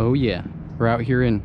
Oh yeah, we're out here in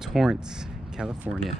Torrance, California.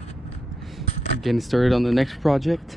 Getting started on the next project.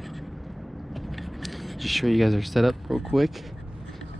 Just show you guys our setup real quick.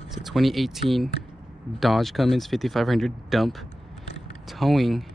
It's a 2018 Dodge Cummins 5500 dump towing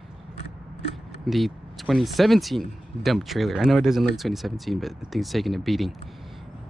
the 2017 dump trailer. I know it doesn't look 2017, but the thing's taking a beating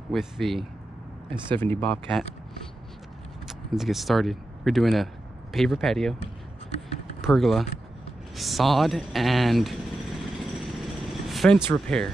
with the S70 Bobcat. Let's get started. We're doing a paver patio, pergola, sod, and fence repair.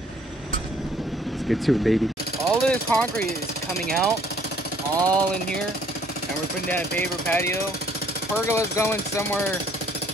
Let's get to it, baby. All of this concrete is coming out, all in here, and we're putting down a paver patio. Pergola's going somewhere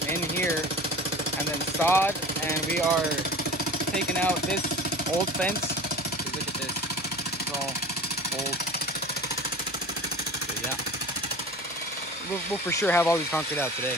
in here, and then sod, and we are taking out this old fence. Look at this, it's all old. So yeah, we'll, we'll for sure have all these concrete out today.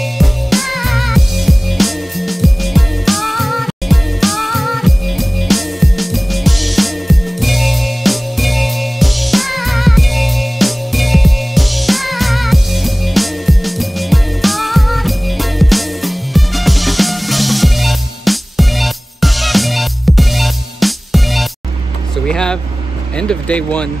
End of day one.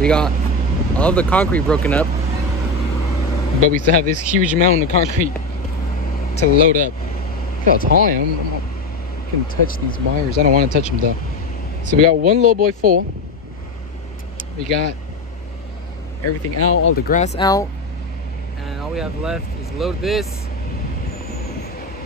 We got all of the concrete broken up, but we still have this huge amount of concrete to load up. Look how tall I am. I'm not- can touch these wires. I don't want to touch them though. So we got one low boy full. We got everything out, all the grass out, and all we have left is load this,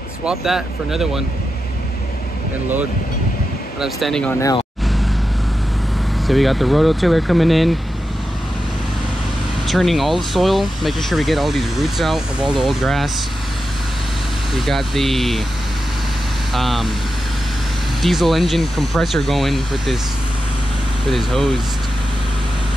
swap that for another one, and load what I'm standing on now. So we got the rototiller coming in, turning all the soil, making sure we get all these roots out of all the old grass. We got the um, diesel engine compressor going with this with this hosed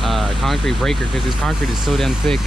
uh, concrete breaker because this concrete is so damn thick.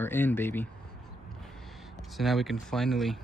Are in, baby. So now we can finally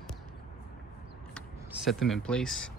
set them in place.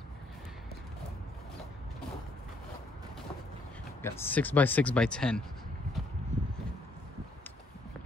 Got six by six by 10.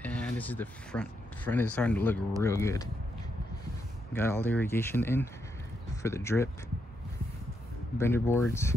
And this is the front. Front is starting to look real good. Got all the irrigation in for the drip, bender boards,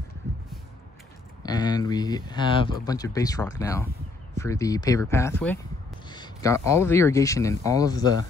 and we have a bunch of base rock now for the paver pathway. Got all of the irrigation and all of the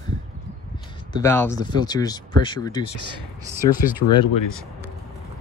the valves, the filters, pressure reducers. Surfaced redwood is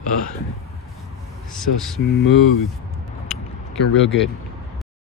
ugh, so smooth. Looking real good.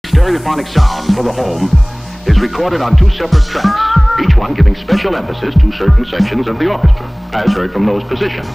Stereophonic sound for the home is recorded on two separate tracks, each one giving special emphasis to certain sections of the orchestra, as heard from those positions.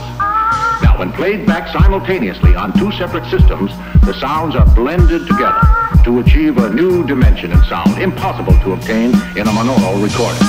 Now, when played back simultaneously on two separate systems, the sounds are blended together to achieve a new dimension in sound impossible to obtain in a monaural recording.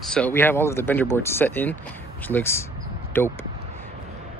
So we have all of the bender boards set in, which looks dope.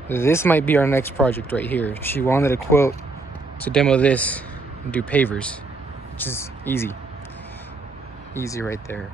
This might be our next project right here. She wanted a quote to demo this and do pavers, which is easy. Easy right there.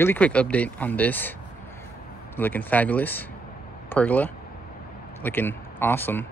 Really quick update on this. Looking fabulous. Pergola. Looking awesome.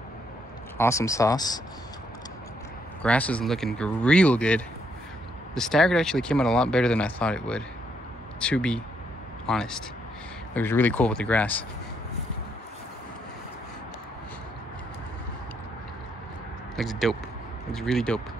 Awesome sauce. Grass is looking real good. The staggered actually came out a lot better than I thought it would, to be honest. It was really cool with the grass. Looks dope. Looks really dope.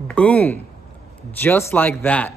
Boom! Just like that.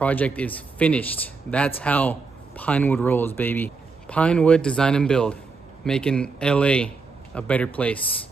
Project is finished. That's how Pinewood rolls, baby. Pinewood Design and Build. Making LA a better place.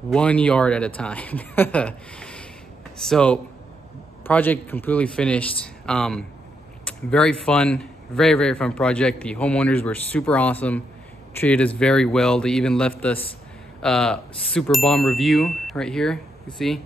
One yard at a time. so, project completely finished. Um, very fun, very, very fun project. The homeowners were super awesome, treated us very well. They even left us uh, super bomb review right here. You see,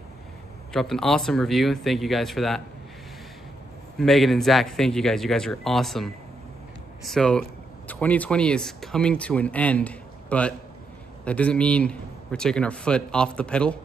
dropped an awesome review. Thank you guys for that. Megan and Zach, thank you guys. You guys are awesome. So 2020 is coming to an end, but that doesn't mean we're taking our foot off the pedal.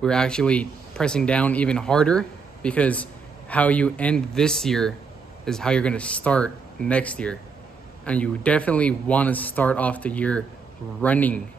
We're actually pressing down even harder because how you end this year is how you're going to start next year. And you definitely want to start off the year running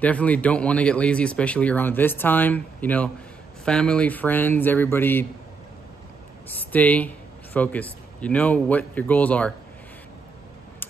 definitely don't want to get lazy, especially around this time. You know, family, friends, everybody stay focused. You know what your goals are.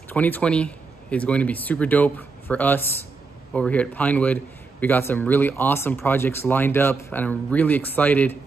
2020 is going to be super dope for us over here at Pinewood. We got some really awesome projects lined up and I'm really excited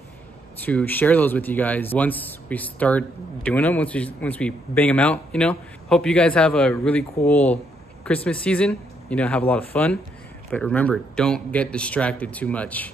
to share those with you guys once we start doing them, once we, once we bang them out, you know. Hope you guys have a really cool Christmas season, you know, have a lot of fun. But remember, don't get distracted too much.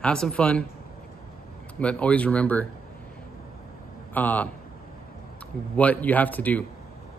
Have some fun, but always remember uh, what you have to do.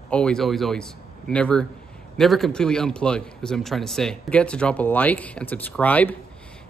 Always, always, always. Never, never completely unplug is what I'm trying to say. Forget to drop a like and subscribe.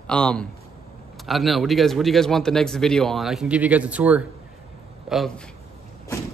Um, I don't know. What do you guys? What do you guys want the next video on? I can give you guys a tour of,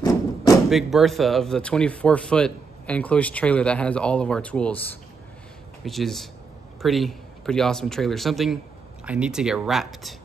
of Big Bertha of the 24 foot enclosed trailer that has all of our tools, which is pretty, pretty awesome trailer. Something I need to get wrapped.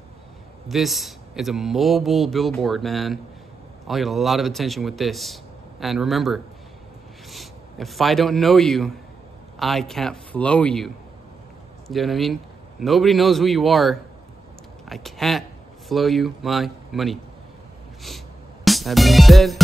This is a mobile billboard, man. I'll get a lot of attention with this. And remember, if I don't know you, I can't flow you. You know what I mean? Nobody knows who you are. I can't flow you my money. That being said,